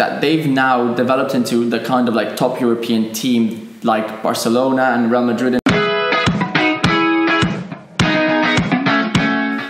that they've now developed into the kind of like top European team like Barcelona and Real Madrid.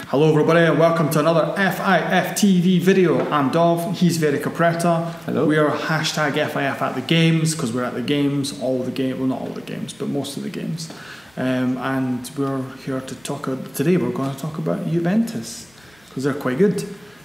Hello, everybody, and welcome to another FIF TV video. I'm Dov, he's Vieri Capretta. Hello. We are hashtag FIF at the games because we're at the games, all the game, well, not all the games, but most of the games. Um, and we're here to talk. Today, we're going to talk about Juventus because they're quite good.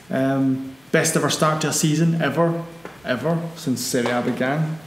Um, best ever start to a season ever, ever since Serie A began.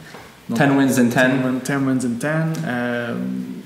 Not 10 wins in 10. 10, win- 10 wins in 10. Um,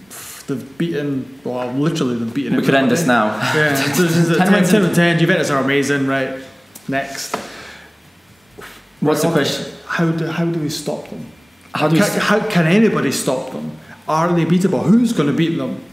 they've beaten, well, literally, they've beaten We could end this now. Yeah, this 10 10, wins 10 in- and 10. Juventus are amazing, right? Next. What's the Okay, question? How do, how do we stop them? How do we can, how can anybody stop them? Are they beatable? Who's going to beat them?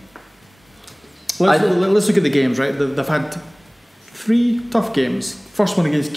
Let's, I- let's look at the games, right? They've, had three tough games. First one against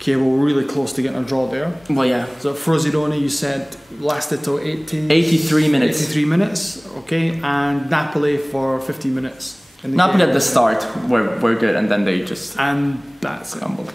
Chievo. Chievo were really close to getting a draw there. Well, yeah. So Frosinone, you said, lasted till 80, 83 minutes. 83 minutes, okay, and Napoli for 15 minutes. Napoli game. at the start were, were good and then they just And that's it. stumbled.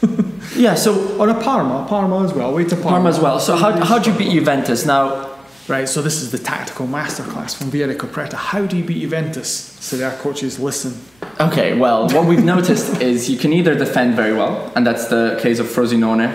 yeah, so On a Parma, Parma as well. Wait to Parma. Parma as well. So how how do you beat Juventus now? Right, so this is the tactical masterclass from Vieri Capretta. How do you beat Juventus? So our coaches listen. Okay, well, what we've noticed is you can either defend very well, and that's the case of Frosinone.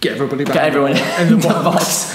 Get everybody back. Get everyone in the box.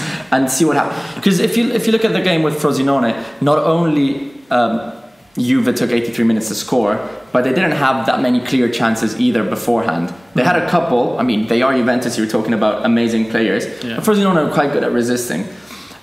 box and see what happens. Because if you if you look at the game with Frosinone, not only um, Juve took 83 minutes to score, but they didn't have that many clear chances either beforehand. They had a couple. I mean, they are Juventus. You're talking about amazing players. Yeah. But Frosinone are quite good at resisting.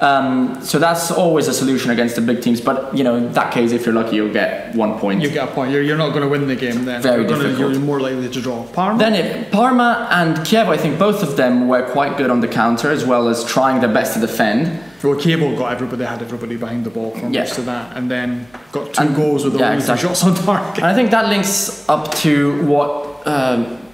Um, so that's always a solution against the big teams. But you know, in that case, if you're lucky, you'll get one point. You get a point. You're, you're not going to win the game then. Very you're, gonna, difficult. you're more likely to draw. Parma? Then if Parma and Chievo, I think both of them were quite good on the counter as well as trying their best to defend. well, Cable got everybody, had everybody behind the ball for Yeah. most of that, and then got two And- goals with yeah, only two exactly. shots on target. And I think that links up to what um,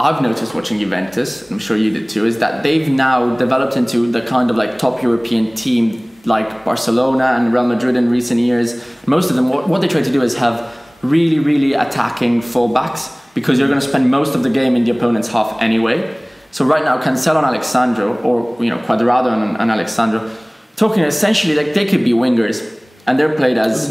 I've noticed watching Juventus, I'm sure you did too, is that they've now developed into the kind of like top European team like Barcelona and Real Madrid in recent years. Most of them, what, what they try to do is have really, really attacking fullbacks because you're going to spend most of the game in the opponent's half anyway. So right now, Cancelo and Alex Sandro, or you know Cuadrado and, and Alex Sandro, talking essentially like they could be wingers, and they're played as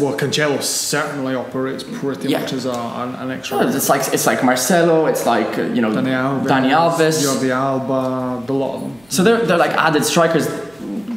Well, Cancelo certainly operates pretty Yeah. much as a, an, an extra. It's like it's like Marcelo, it's like uh, you know Dani Alves, Dani Alves. Jordi Alba, a lot of them. So they're they're like added strikers.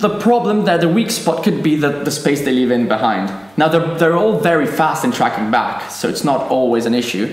The problem that the weak spot could be the, the space they leave in behind. Now they're they're all very fast in tracking back, so it's not always an issue.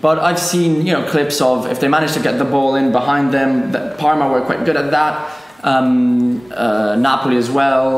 But I've seen you know clips of if they manage to get the ball in behind them. That Parma were quite good at that. Um, uh, Napoli as well.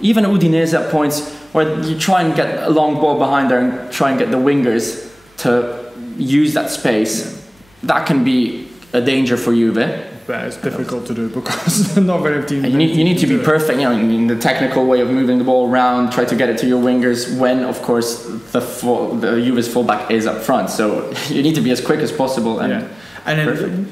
Even Udinese at points where you try and get a long ball behind there and try and get the wingers to use that space. That can be a danger for Juve. But it's difficult to do because not very teams. You need, you need to be perfect, you know, in the technical way of moving the ball around, try to get it to your wingers when, of course, the full, the Juve's fullback is up front. So you need to be as quick as possible and Yeah. And then Perfect.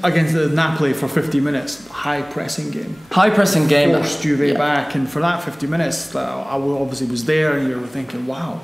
against the Napoli for 50 minutes, high pressing game. high pressing game. Forced Juve Yeah. back, and for that 50 minutes, uh, I obviously was there, and you were thinking, wow,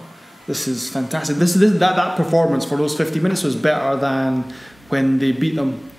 this is fantastic. This, this that, that performance for those 50 minutes was better than when they beat them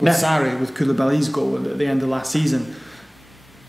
with Yeah. Sarri, with Koulibaly's goal at the end of last season.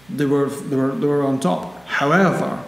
They were, they were, they were on top. However,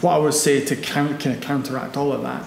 what I would say to kind of counteract all of that,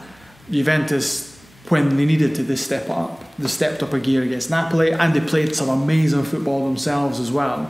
Juventus, when they needed to, they step up. They stepped up a gear against Napoli, and they played some amazing football themselves as well.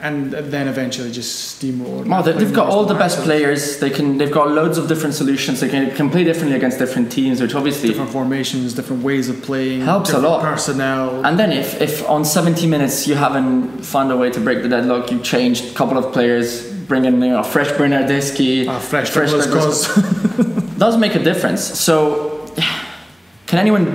And then eventually just steamrolled. Well, they've got all the best players. They can. They've got loads of different solutions. They can, can play differently against different teams, which obviously Different formations, different ways of playing, Helps a lot. Personnel. And then if, if on 70 minutes you haven't found a way to break the deadlock, you changed a couple of players, bring in you know, a fresh Bernardeschi, Uh, fresh, fresh Douglas does make a difference. So, can anyone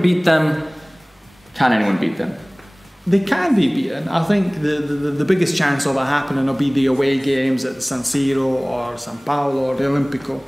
beat them? Can anyone beat them? They can be beaten. I think the, the, the biggest chance of it happening will be the away games at San Siro or San Paolo or the Olimpico.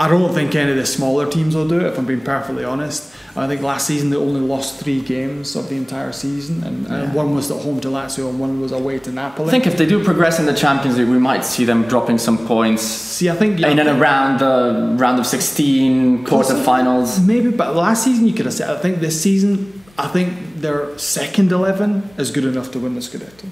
I don't think any of the smaller teams will do it, if I'm being perfectly honest. I think last season they only lost three games of the entire season, and, and one was at home to Lazio and one was away to Napoli. I think if they do progress in the Champions League, we might see them dropping some points See, I think yeah, in and around the round of 16, quarterfinals. Maybe, but last season you could have said. I think this season, I think their second eleven is good enough to win the Scudetto.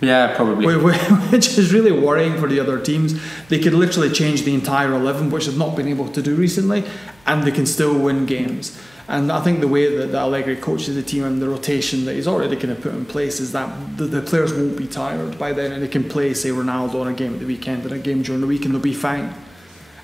Yeah, probably. Wh- wh- Which is really worrying for the other teams. They could literally change the entire 11, which they've not been able to do recently, and they can still win games. And I think the way that, that Allegri coaches the team and the rotation that he's already kind of put in place is that the, the players won't be tired by then and they can play, say, Ronaldo on a game at the weekend and a game during the week and they'll be fine.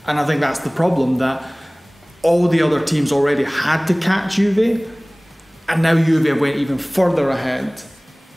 And I think that's the problem that all the other teams already had to catch Juve, and now Juve went even further ahead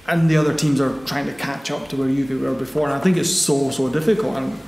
and the other teams are trying to catch up to where Juve were before, and I think it's so so difficult. And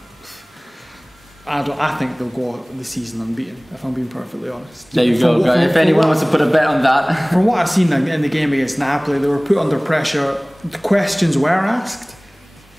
I don't. I think they'll go out the season unbeaten. If I'm being perfectly honest. There you From go. what- If anyone what- wants to put a bet on that, from what I've seen in in the game against Napoli, they were put under pressure. The questions were asked,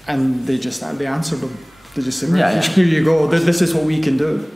and they just they answered them. They just said, Yeah, yeah. "Here you go. This is what we can do."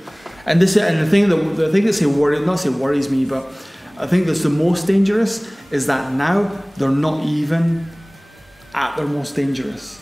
And this and the thing that the thing that say worry not say worries me, but I think that's the most dangerous is that now they're not even at their most dangerous.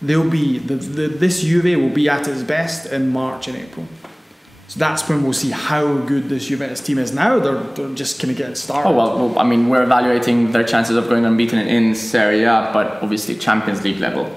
They'll be the, the this Juve will be at its best in March and April. So that's when we'll see how good this Juventus team is. Now they're, they're just kind of getting started. oh well, well. I mean, we're evaluating their chances of going unbeaten in Serie A, but obviously Champions League level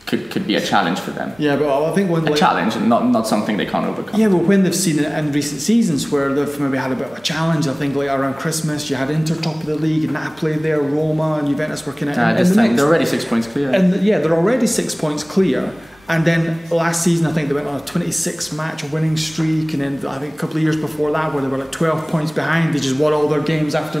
could could be a challenge for them. Yeah, but I think when A like, challenge, and not not something they can't overcome. yeah, but when they've seen it in recent seasons where they've maybe had a bit of a challenge, I think like around Christmas you had Inter top of the league, Napoli there, Roma, and Juventus were of Uh, in, this the they're already six points clear. And yeah, they're already six points clear. And then last season, I think they went on a 26 match winning streak. And then I think a couple of years before that, where they were like 12 points behind, they just won all their games after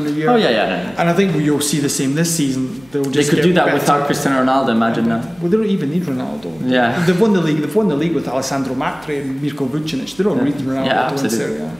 New Year. oh yeah, yeah. yeah. And I think you'll see the same this season. They'll They could do that better. without Cristiano Ronaldo. Imagine now. Well, they don't even need Ronaldo. Yeah. They've won the league. They've won the league with Alessandro Matri and Mirko Vucinic. They don't Yeah. need Ronaldo Yeah, to win absolutely. Serie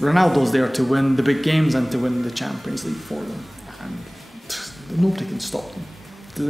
Ronaldo's there to win the big games and to win the Champions League for them. And nobody can stop them.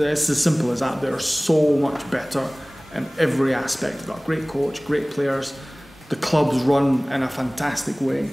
It's as simple as that. They're so much better in every aspect. They've got a great coach, great players. The club's run in a fantastic way.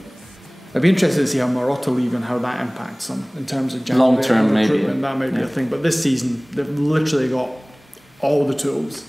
I'd be interested to see how Marotta leave and how that impacts them in terms of January Long term, maybe. That might be Yeah. a thing. But this season, they've literally got all the tools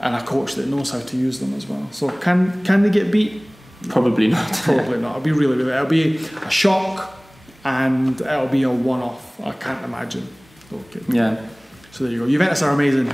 and a coach that knows how to use them as well. So can can they get beat? Probably not. Probably not. It'll be really, really. It'll be a shock, and it'll be a one-off. I can't imagine. Okay. yeah. So there you go. Juventus are amazing.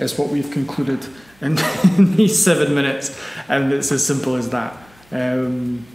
Is what we've concluded in, in these seven minutes, and it's as simple as that. Um,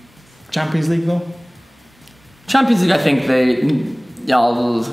Champions League though. Champions League, I think they. Yeah, I'll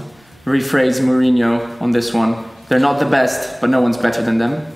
rephrase Mourinho on this one. They're not the best, but no one's better than them.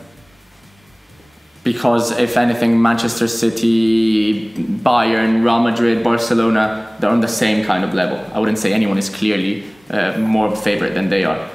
Because if anything, Manchester City, Bayern, Real Madrid, Barcelona, they're on the same kind of level. I wouldn't say anyone is clearly uh, more favorite than they are.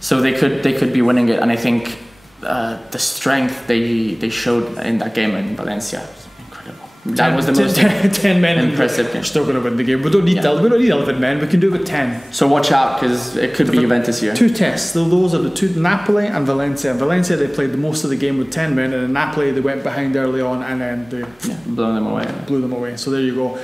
So they could they could be winning it, and I think uh, the strength they they showed in that game in Valencia incredible. That was the Ten- most ten- ten men. impressive game. We're still going to win the game. We don't need Yeah. we don't need eleven men. We can do it with ten. So watch out because it could be Juventus here. Two tests. So those are the two Napoli and Valencia. In Valencia they played the most of the game with ten men, and in Napoli they went behind early on and then they Yeah, blow them away. blew them away. So there you go.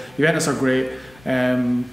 Juventus are great. Um,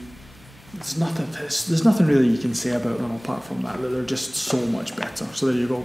there's nothing. There's, there's nothing really you can say about them apart from that They're just so much better. So there you go.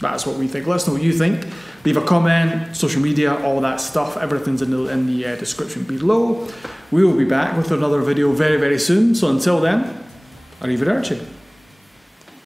That's what we think. Let us know what you think. Leave a comment, social media, all that stuff. Everything's in the in the uh, description below. We will be back with another video very very soon. So until then, arrivederci.